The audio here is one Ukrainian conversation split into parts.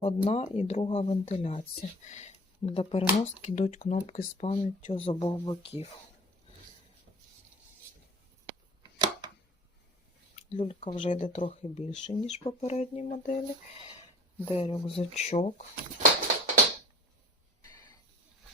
одна і друга вентиляція. Для переноски йдуть кнопки з пам'яттю з обох боків. Люлька вже йде трохи більше, ніж попередній моделі. Де рюкзачок.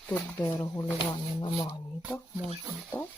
Тут де регулювання на магнітах. Можна так,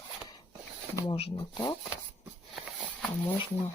можна так, а можна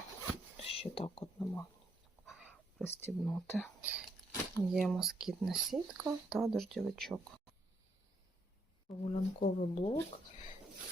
ще так от на магнітах пристібнути. Є москітна сітка та дождьовичок. Прогулянковий блок,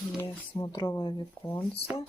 є смотрове віконце,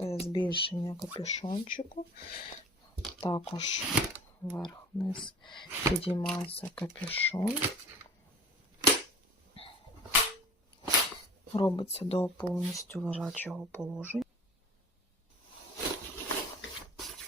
е, збільшення капюшончику. Також вверх-вниз підіймається капюшон. Робиться до повністю лежачого положення.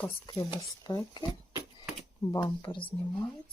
Паски безпеки. Бампер знімається.